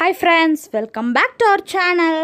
Hi friends welcome back to our channel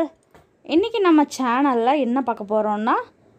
இன்றைக்கி நம்ம சேனலில் என்ன பார்க்க போகிறோம்னா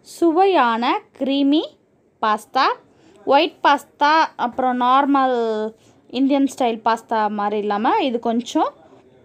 சுவையான க்ரீமி பாஸ்தா ஒயிட் பாஸ்தா அப்புறம் நார்மல் இந்தியன் ஸ்டைல் பாஸ்தா மாதிரி இல்லாமல் இது கொஞ்சம்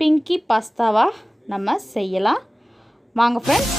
பிங்கி பாஸ்தாவாக நம்ம செய்யலாம். வாங்க ஃப்ரெண்ட்ஸ்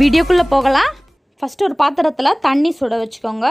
வீடியோக்குள்ளே போகலாம். ஃபஸ்ட்டு ஒரு பாத்திரத்தில் தண்ணி சுட வச்சுக்கோங்க.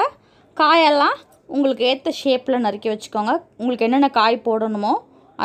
காயெல்லாம் உங்களுக்கு ஏற்ற ஷேப்பில் நறுக்கி வச்சுக்கோங்க. உங்களுக்கு என்னென்ன காய் போடணுமோ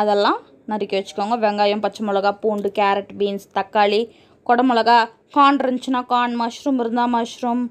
அதெல்லாம் நறுக்கி வச்சுக்கோங்க. வெங்காயம் பச்சை மிளகா பூண்டு கேரட் பீன்ஸ் தக்காளி குடமிளகா கார்ன் இருந்துச்சுன்னா கார்ன் மஷ்ரூம் இருந்தால் மஷ்ரூம்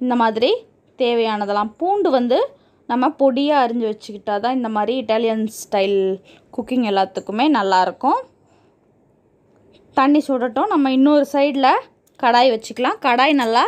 இந்த மாதிரி தேவையானதெல்லாம். பூண்டு வந்து நம்ம பொடியாக அரிஞ்சு வச்சுக்கிட்டா தான் இந்த மாதிரி இட்டாலியன் ஸ்டைல் குக்கிங் எல்லாத்துக்குமே நல்லாயிருக்கும். தண்ணி சுடட்டும். நம்ம இன்னொரு சைடில் கடாய் வச்சுக்கலாம். கடாய் நல்லா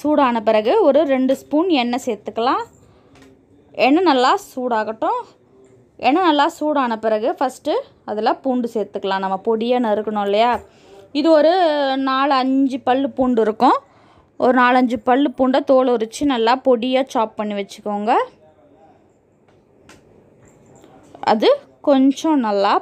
சூடான பிறகு ஒரு ரெண்டு ஸ்பூன் எண்ணெய் சேர்த்துக்கலாம். எண்ணெய் நல்லா சூடாகட்டும். எண்ணெய் நல்லா சூடான பிறகு ஃபஸ்ட்டு அதில் பூண்டு சேர்த்துக்கலாம். நம்ம பொடியாக நறுக்கணும் இல்லையா? இது ஒரு நாலு அஞ்சு பல் பூண்டு இருக்கும். ஒரு நாலஞ்சு பல் பூண்டை தோல் உரித்து நல்லா பொடியாக சாப் பண்ணி வச்சுக்கோங்க. அது கொஞ்சம் நல்லா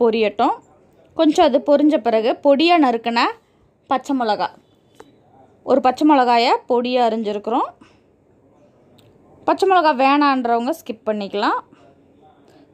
பொரியட்டும். கொஞ்சம் அது பொரிஞ்ச பிறகு பொடியாக நறுக்கின பச்சை மிளகா ஒரு பச்சை மிளகாயை பொடியாக அரிஞ்சிருக்கிறோம். பச்சை மிளகா வேணான்றவங்க ஸ்கிப் பண்ணிக்கலாம்.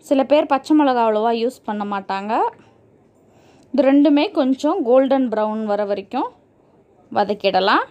சில பேர் பச்சை மிளகா அவ்வளோவா யூஸ் பண்ண மாட்டாங்க. இது ரெண்டுமே கொஞ்சம் கோல்டன் ப்ரௌன் வர வரைக்கும் வதக்கிடலாம்.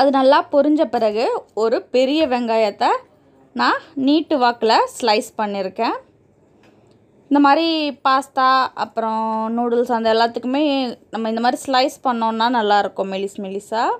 அது நல்லா பொரிஞ்ச பிறகு ஒரு பெரிய வெங்காயத்தை நான் நீட்டு வாக்கில் ஸ்லைஸ் பண்ணியிருக்கேன் இந்த மாதிரி பாஸ்தா அப்புறம் நூடுல்ஸ் அந்த எல்லாத்துக்குமே நம்ம இந்த மாதிரி ஸ்லைஸ் பண்ணோன்னா நல்லாயிருக்கும் மெலிஸ் மெலிஸாக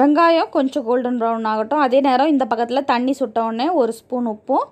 வெங்காயம் கொஞ்சம் கோல்டன் ப்ரௌன் ஆகட்டும். அதே நேரம் இந்த பக்கத்தில் தண்ணி சுட்ட உடனே ஒரு ஸ்பூன் உப்பும்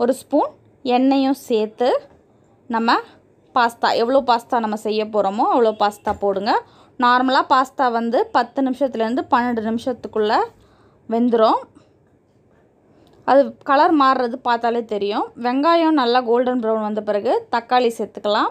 ஒரு ஸ்பூன் எண்ணெயும் சேர்த்து நம்ம பாஸ்தா எவ்வளோ பாஸ்தா நம்ம செய்ய போகிறோமோ அவ்வளோ பாஸ்தா போடுங்க. நார்மலாக பாஸ்தா வந்து பத்து நிமிஷத்துலேருந்து பன்னெண்டு நிமிஷத்துக்குள்ளே வெந்துடும் அது கலர் மாறுறது பார்த்தாலே தெரியும். வெங்காயம் நல்லா கோல்டன் ப்ரௌன் வந்த பிறகு தக்காளி சேர்த்துக்கலாம்.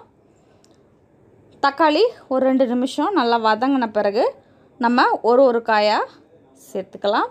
தக்காளி ஒரு ரெண்டு நிமிஷம் நல்லா வதங்கின பிறகு நம்ம ஒரு ஒரு காயாக சேர்த்துக்கலாம்.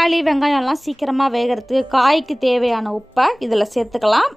தக்காளி வெங்காயம்லாம் சீக்கிரமாக வேகிறதுக்கு காய்க்கு தேவையான உப்பை இதில் சேர்த்துக்கலாம்.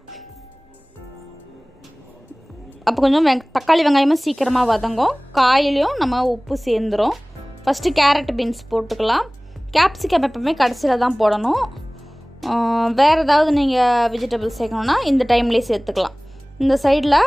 அப்போ கொஞ்சம் வெங் தக்காளி வெங்காயமும் சீக்கிரமாக வதங்கும். காயிலையும் நம்ம உப்பு சேர்ந்துடும் ஃபஸ்ட்டு கேரட் பீன்ஸ் போட்டுக்கலாம். கேப்சிகம் எப்பவுமே கடைசியில் தான் போடணும். வேறு ஏதாவது நீங்கள் வெஜிடபிள்ஸ் சேர்க்கணுன்னா இந்த டைம்லேயே சேர்த்துக்கலாம். இந்த சைடில்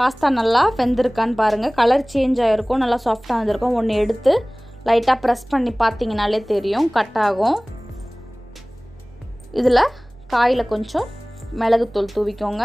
பாஸ்தா நல்லா வெந்திருக்கான்னு பாருங்கள் கலர் சேஞ்ச் ஆகிருக்கும் நல்லா சாஃப்டாக வந்திருக்கும். ஒன்று எடுத்து லைட்டாக ப்ரெஸ் பண்ணி பார்த்தீங்கனாலே தெரியும். கட் ஆகும். இதில் காயில் கொஞ்சம் மிளகுத்தூள் தூவிக்கோங்க.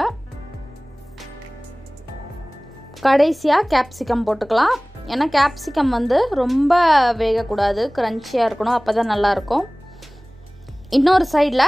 கடைசியாக கேப்சிகம் போட்டுக்கலாம். ஏன்னா கேப்சிகம் வந்து ரொம்ப வேகக்கூடாது க்ரன்ச்சியாக இருக்கணும் அப்போ தான் நல்லாயிருக்கும். இன்னொரு சைடில்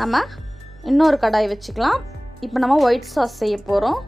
நம்ம இன்னொரு கடாய் வச்சுக்கலாம். இப்போ நம்ம ஒயிட் சாஸ் செய்ய போகிறோம்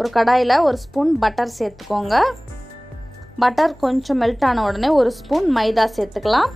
ஒரு கடாயில் ஒரு ஸ்பூன் பட்டர் சேர்த்துக்கோங்க. பட்டர் கொஞ்சம் மெல்ட் ஆன உடனே ஒரு ஸ்பூன் மைதா சேர்த்துக்கலாம்.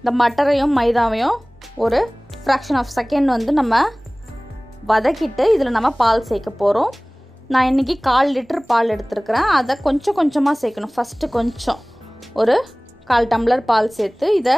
இந்த மட்டரையும் மைதாவையும் ஒரு ஃப்ராக்ஷன் ஆஃப் செகண்ட் வந்து நம்ம வதக்கிட்டு இதில் நம்ம பால் சேர்க்க போகிறோம் நான் இன்றைக்கி கால் லிட்டர் பால் எடுத்துருக்கிறேன். அதை கொஞ்சம் கொஞ்சமாக சேர்க்கணும். ஃபஸ்ட்டு கொஞ்சம். ஒரு கால் டம்ளர் பால் சேர்த்து இதை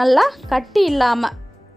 நல்லா கட்டி இல்லாமல்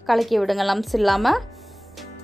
கலக்கி விடுங்க லம்ஸ் இல்லாமல்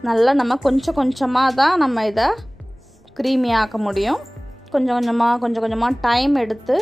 நல்லா நம்ம கொஞ்சம் கொஞ்சமாக தான் நம்ம இதை க்ரீமி ஆக்க முடியும். கொஞ்சம் கொஞ்சமாக கொஞ்சம் கொஞ்சமாக டைம் எடுத்து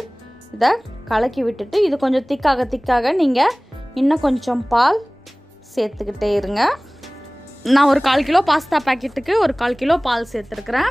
இதை கலக்கி விட்டுட்டு இது கொஞ்சம் திக்காக திக்காக நீங்கள் இன்னும் கொஞ்சம் பால் சேர்த்துக்கிட்டே இருங்க. நான் ஒரு கால் கிலோ பாஸ்தா பேக்கெட்டுக்கு ஒரு கால் கிலோ பால் சேர்த்துருக்குறேன்.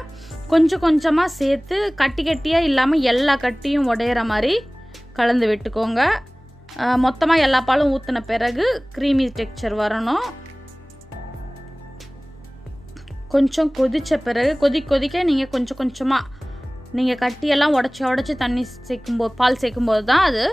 கொஞ்சம் கொஞ்சமாக சேர்த்து கட்டி கட்டியாக இல்லாமல் எல்லா கட்டியும் உடையிற மாதிரி கலந்து விட்டுக்கோங்க. மொத்தமாக எல்லா பாலும் ஊற்றின பிறகு க்ரீமி டெக்ஸ்சர் வரணும். கொஞ்சம் கொதித்த பிறகு கொதி கொதிக்க நீங்கள் கொஞ்சம் கொஞ்சமாக நீங்கள் கட்டியெல்லாம் உடச்சி உடச்சி தண்ணி சேர்க்கும்போது பால் சேர்க்கும்போது தான் அது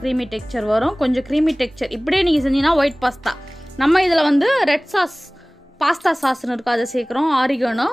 க்ரீமி டெக்ஸ்சர் வரும். கொஞ்சம் க்ரீமி டெக்ஸ்சர் இப்படியே நீங்கள் செஞ்சீங்கன்னா ஒயிட் பாஸ்தா நம்ம இதில் வந்து ரெட் சாஸ் பாஸ்தா சாஸ்னு இருக்கும். அதை சேர்க்குறோம். ஆரிகனோ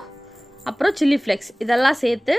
அப்புறம் சில்லி ஃப்ளேக்ஸ் இதெல்லாம் சேர்த்து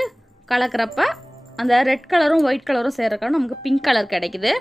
கலக்கிறப்ப அந்த ரெட் கலரும் ஒயிட் கலரும் சேர்றக்கான நமக்கு பிங்க் கலர் கிடைக்குது.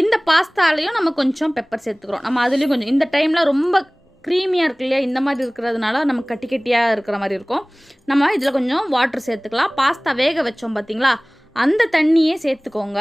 இந்த பாஸ்தாலையும் நம்ம கொஞ்சம் பெப்பர் சேர்த்துக்கிறோம். நம்ம அதுலேயும் கொஞ்சம் இந்த டைமில் ரொம்ப க்ரீமியாக இருக்கு இல்லையா? இந்த மாதிரி இருக்கிறதுனால நமக்கு கட்டி கட்டியாக இருக்கிற மாதிரி இருக்கும். நம்ம இதில் கொஞ்சம் வாட்டர் சேர்த்துக்கலாம். பாஸ்தா வேக வச்சோம் பார்த்தீங்களா அந்த தண்ணியே சேர்த்துக்கோங்க.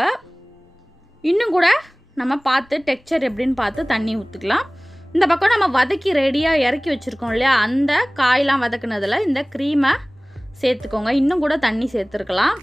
இன்னும் கூட நம்ம பார்த்து டெக்ஸ்சர் எப்படின்னு பார்த்து தண்ணி ஊற்றிக்கலாம் இந்த பக்கம் நம்ம வதக்கி ரெடியாக இறக்கி வச்சுருக்கோம் இல்லையா? அந்த காயெலாம் வதக்குனதில் இந்த க்ரீமை சேர்த்துக்கோங்க. இன்னும் கூட தண்ணி சேர்த்துருக்கலாம்.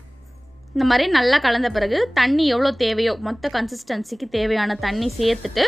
இந்த மாதிரி நல்லா கலந்த பிறகு தண்ணி எவ்வளோ தேவையோ மொத்த கன்சிஸ்டன்சிக்கு தேவையான தண்ணி சேர்த்துட்டு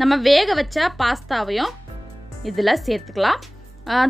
நம்ம வேக வச்ச பாஸ்தாவையும் இதில் சேர்த்துக்கலாம்.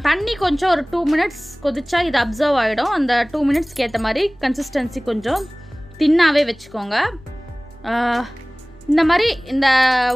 தண்ணி கொஞ்சம் ஒரு டூ மினிட்ஸ் கொதிச்சா இது அப்சர்வ் ஆகிடும் அந்த டூ மினிட்ஸ்க்கு ஏற்ற மாதிரி கன்சிஸ்டன்சி கொஞ்சம் தின்னாகவே வச்சுக்கோங்க. இந்த மாதிரி இந்த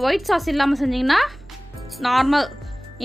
ஒயிட் சாஸ் இல்லாமல் செஞ்சிங்கன்னா நார்மல்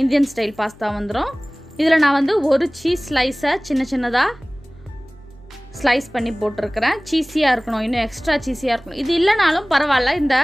இந்தியன் ஸ்டைல் பாஸ்தா வந்துடும் இதில் நான் வந்து ஒரு சீஸ் ஸ்லைஸை சின்ன சின்னதாக ஸ்லைஸ் பண்ணி போட்டிருக்கிறேன். சீஸியாக இருக்கணும் இன்னும் எக்ஸ்ட்ரா சீஸியாக இருக்கணும். இது இல்லைனாலும் பரவாயில்ல இந்த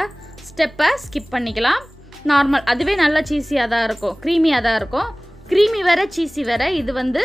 ஸ்டெப்பை ஸ்கிப் பண்ணிக்கலாம். நார்மல் அதுவே நல்லா சீஸியாக தான் இருக்கும். க்ரீமியாக தான் இருக்கும். க்ரீமி வேறு சீஸி வேறு. இது வந்து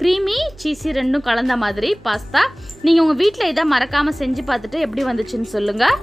க்ரீமி சீஸி ரெண்டும் கலந்த மாதிரி பாஸ்தா நீங்கள் உங்கள் வீட்டில் இதை மறக்காமல் செஞ்சு பார்த்துட்டு எப்படி வந்துச்சுன்னு சொல்லுங்கள்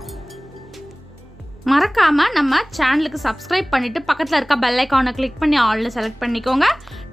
மறக்காமல் நம்ம சேனலுக்கு சப்ஸ்கிரைப் பண்ணிவிட்டு பக்கத்தில் இருக்க பெல் ஐக்கானை கிளிக் பண்ணி ஆல்னு செலக்ட் பண்ணிக்கோங்க.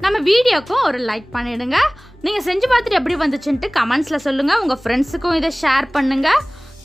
நம்ம வீடியோக்கும் ஒரு லைக் பண்ணிவிடுங்க நீங்கள் செஞ்சு பார்த்துட்டு எப்படி வந்துச்சுன்ட்டு கமெண்ட்ஸில் சொல்லுங்கள் உங்கள் ஃப்ரெண்ட்ஸுக்கும் இதை ஷேர் பண்ணுங்கள்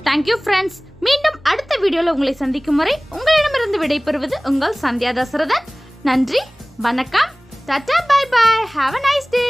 தேங்க்யூ ஃப்ரெண்ட்ஸ் மீண்டும் அடுத்த வீடியோவில் உங்களை சந்திக்கும் முறை உங்களிடம் உங்களிடமிருந்து விடைபெறுவது உங்கள் சந்தியா தசரதன். நன்றி வணக்கம். Tata bye bye have a nice day